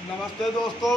नमस्ते दोस्तों,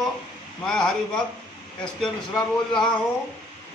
मैं हरिभक्त एस के मिश्रा बोल रहा हूँ।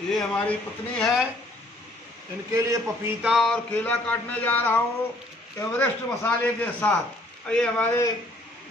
ये हमारी पत्नी है। इनके लिए पपीता और केला काटने जा रहा हूँ। एवरेस्ट मसाले के साथ। ये हमारे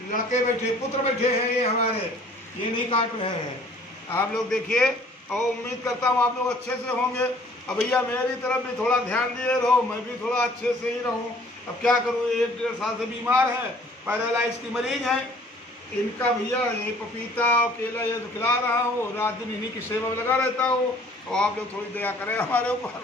लड़के बैठे, पुत्र बैठे हैं ये हमारे। ये नहीं काट रहे हैं। आप लोग देखिए, और उम्मीद करता हूँ आप लोग अच्छे से होंगे। अब भैया, मेरी तरफ़ भी थोड़ा ध्यान दिए रहो, मैं भी थोड़ा अच्छे से ही रहूँ। अब क्या करूँ, एक डेढ़ साल से बीमार है, पैरालाइज की मरीज़ है। इनका भैया ये पपीता और केला ये तो खिला रहा हूँ रात दिन इन्हीं की सेवा में लगा रहता हूँ। और आप लोग थोड़ी दया करें हमारे ऊपर।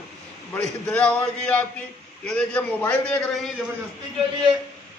बड़ी दया होगी आपकी। ये देखिए मोबाइल देख रही हैं ज़बरदस्ती के लिए।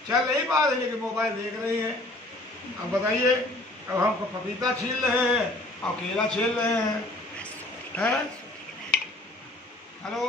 चल नहीं पा रही लेकिन मोबाइल देख रही हैं। अब बताइए अब हम पपीता छील रहे हैं और केला छील रहे हैं। हैं? हेलो?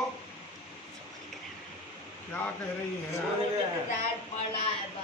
क्या कह रही है?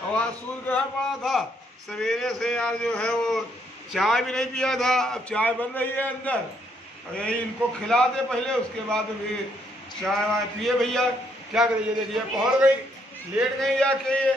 आवाज़ सूर्य ग्रहण पड़ा था। सवेरे से यार जो है वो चाय भी नहीं पिया था, अब चाय बन रही है अंदर। और यही इनको खिला दे पहले, उसके बाद भी चाय वाय पिए, भैया, क्या करिए? देखिए, पहुँच गई। लेट गई जाके ये?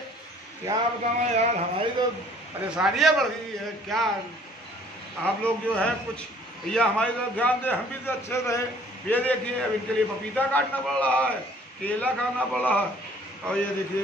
क्या बताऊँ यार, हमारी तो परेशानियाँ बढ़ गई है। क्या? आप लोग जो है कुछ, भैया, हमारी तरफ़ ध्यान दें, हम भी तो अच्छे रहे ये देखिए, अब इनके लिए पपीता काटना पड़ रहा है, केला खाना पड़ रहा है। और ये देखिए,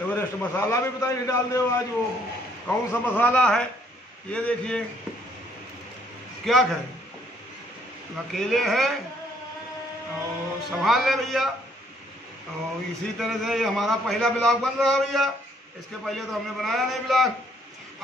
एवरेस्ट मसाला भी पता नहीं डाल दे आज वो। कौन सा मसाला है? ये देखिए। क्या करें अकेले हैं और संभाल ले भैया। और इसी तरह से ये हमारा पहला ब्लॉग बन रहा है भैया। इसके पहले तो हमने बनाया नहीं ब्लॉग।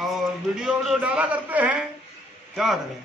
और वीडियो वीडियो डाला करते हैं, क्या करें?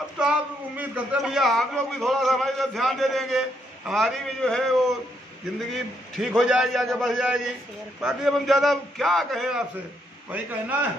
अब तो आप उम्मीद करते हैं भैया, आप लोग भी थोड़ा सा हमारी तरफ़ ध्यान दे देंगे। हमारी भी जो है वो ज़िंदगी ठीक हो जाएगी, आगे बढ़ जाएगी। बाकी अब हम ज़्यादा क्या कहें आपसे? वही कहना है।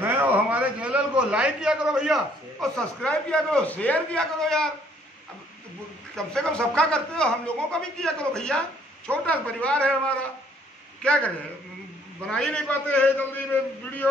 मैं और हमारे चैनल को लाइक किया करो भैया और सब्सक्राइब किया करो शेयर किया करो यार। कम से कम सबका करते हो हम लोगों का भी किया करो भैया। छोटा परिवार है हमारा। क्या करें? बना ही नहीं पाते हैं जल्दी में वीडियो।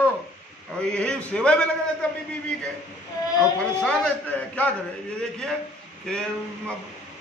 और यही सेवा में लगे रहते अपनी बीवी के। और परेशान रहते हैं। क्या करें? ये देखिए कि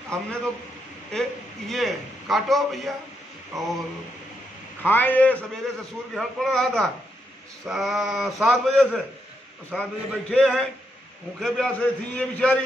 हमने तो एक ये काटो भैया और खाए ये सवेरे से सूर्य ग्रहण पड़ रहा था। सात बजे से। सात बजे बैठे हैं, भूखे प्यासे थी ये बेचारी।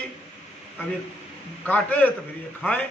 ये काटे तो फिर ये खाएँ।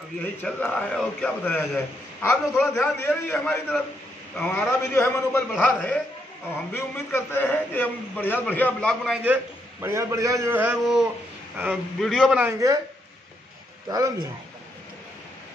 अब यही चल रहा है, और क्या बताया जाए। आप लोग थोड़ा ध्यान दे रही है हमारी तरफ़। तो हमारा भी जो है मनोबल बढ़ा रहे, और हम भी उम्मीद करते हैं कि हम बढ़िया बढ़िया ब्लॉग बनाएँगे। बढ़िया बढ़िया जो है वो वीडियो बनाएँगे।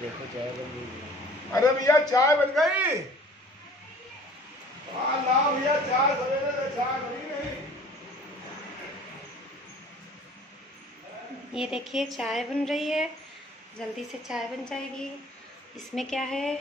देखो गई अरे भैया, चाय बन गई। हाँ भैया, चाय, सवेरे से चाय बनी नहीं। ये देखिए, चाय बन रही है। जल्दी से चाय बन जाएगी। इसमें क्या है?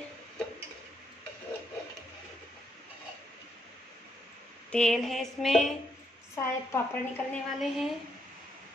तेल है इसमें। शायद पापड़ निकलने वाले हैं।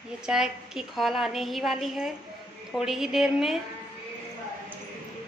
ये चाय की खोल आने ही वाली है, थोड़ी ही देर में।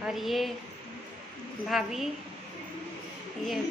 और ये भाभी ये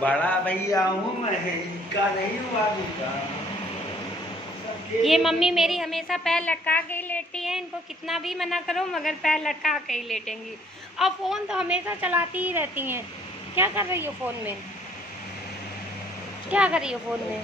बड़ा भैया हूँ मैं इनका नहीं हुआ ये मम्मी मेरी हमेशा पैर लटका के ही लेटती हैं इनको कितना भी मना करो मगर पैर लटका के ही लेटेंगी। और फ़ोन तो हमेशा चलाती ही रहती हैं। क्या कर रही हो फ़ोन में? क्या कर रही हो फ़ोन में?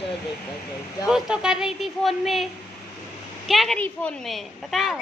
कुछ तो कर रही थी फ़ोन में। क्या करी फ़ोन में? बताओ।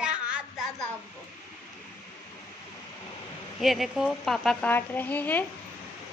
ये देखो पापा काट रहे हैं।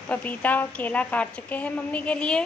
पपीता और केला काट चुके हैं मम्मी के लिए।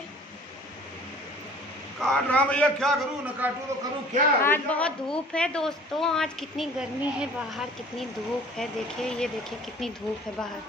काट रहा भैया क्या करूँ? न काटूँ तो करूँ क्या? आज बहुत धूप है दोस्तों आज कितनी गर्मी है बाहर कितनी धूप है। देखिए ये देखिए कितनी धूप है बाहर।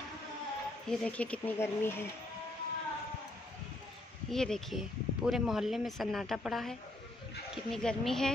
ये देखिए कितनी गर्मी है। ये देखिए पूरे मोहल्ले में सन्नाटा पड़ा है। कितनी गर्मी है।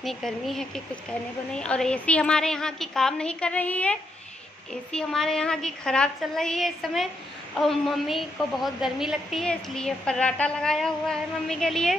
इतनी गर्मी है कि कुछ कहने को नहीं। और एसी हमारे यहाँ की काम नहीं कर रही है। एसी हमारे यहाँ की ख़राब चल रही है इस समय। और मम्मी को बहुत गर्मी लगती है इसलिए फर्राटा लगाया हुआ है मम्मी के लिए।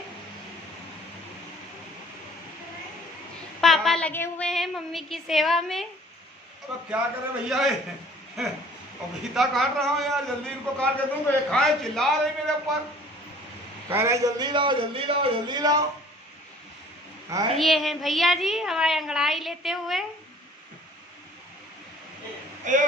पापा लगे हुए हैं मम्मी की सेवा में। तो क्या करे भैया? गीता काट रहा हूँ यार जल्दी इनको काट के दूँगा। खाए चिल्ला रहे मेरे ऊपर। कह रहे जल्दी लाओ जल्दी लाओ जल्दी लाओ। हैं? ये हैं भैया जी हमारी अंगड़ाई लेते हुए।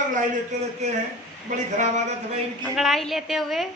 अंगड़ाई लेते रहते हैं। बड़ी खराब आदत है भाई इनकी। अंगड़ाई लेते हुए।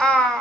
आ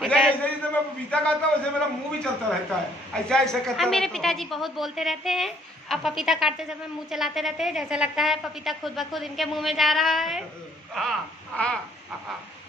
पिता- जैसे जैसे मैं पपीता खाता हूँ मेरा मुँह भी चलता रहता है। ऐसा ऐसा करता अब मेरे पिताजी बहुत बोलते रहते हैं। अब पपीता काटते समय मुँह चलाते रहते हैं। जैसे लगता है पपीता खुद ब खुद इनके मुँह में जा रहा है। हाँ, हाँ, हाँ। आइए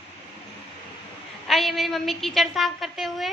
मेरी मम्मी कीचड़ साफ़ करते हुए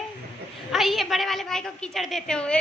आइए बड़े वाले भाई को कीचड़ देते हुए।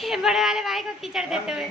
ये बड़े वाले भाई को कीचड़ देते हुए।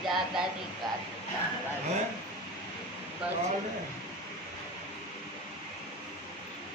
ज़्यादा नहीं काट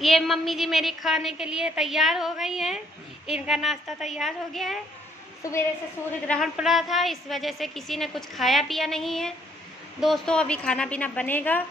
ये मम्मी जी मेरी खाने के लिए तैयार हो गई हैं। इनका नाश्ता तैयार हो गया है। सवेरे से सूर्य ग्रहण पड़ा था, इस वजह से किसी ने कुछ खाया पिया नहीं है। दोस्तों, अभी खाना पीना बनेगा।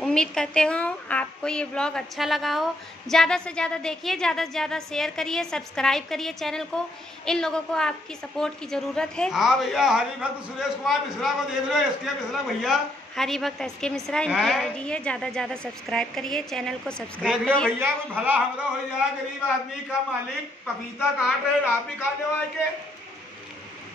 उम्मीद करते हो आपको ये ब्लॉग अच्छा लगा हो। ज़्यादा से ज़्यादा देखिए ज़्यादा से ज़्यादा शेयर करिए सब्सक्राइब करिए चैनल को। इन लोगों को आपकी सपोर्ट की ज़रूरत है। हाँ भैया हरि भक्त सुरेश कुमार मिश्रा को देख एस के मिश्रा भैया। हरी भक्त एस के मिश्रा इनकी आईडी है। ज़्यादा से ज़्यादा सब्सक्राइब करिए चैनल को सब्सक्राइब करिए। भैया कोई भला हमरा हो जाए गरीब आदमी का मालिक पपीता काट रहे आप भी खा लो आके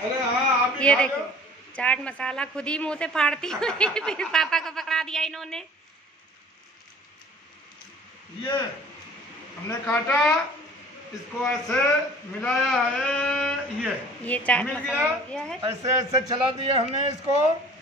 अरे हाँ आप ये देखो। चाट मसाला खुद ही मुँह से फाड़ती हुई फिर पापा को पकड़ा दिया इन्होंने। ये हमने काटा इसको ऐसे मिलाया है ये। ये चाट मिल हो गया है। ऐसे ऐसे चला दिया हमने इसको।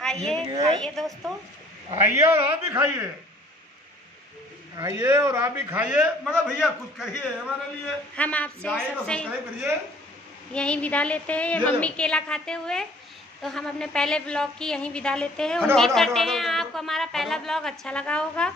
आइए गया। खाइए दोस्तों। आइए और आप भी खाइए। आइए और आप भी खाइए। मगर भैया कुछ कहिए हमारे लिए। हम आपसे सबसे सब्सक्राइब विदा लेते हैं। ये मम्मी केला खाते हुए तो हम अपने पहले ब्लॉग की यहीं विदा लेते हैं। उम्मीद करते हैं आपको हमारा पहला ब्लॉग अच्छा लगा होगा।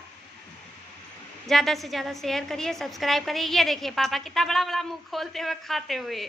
ज़्यादा से ज़्यादा शेयर करिए सब्सक्राइब करिए। ये देखिए पापा कितना बड़ा बड़ा मुँह खोलते हुए खाते हुए।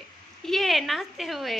ये नाचते हुए।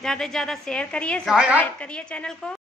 ज़्यादा से ज़्यादा शेयर करिए सब्सक्राइब करिए चैनल को।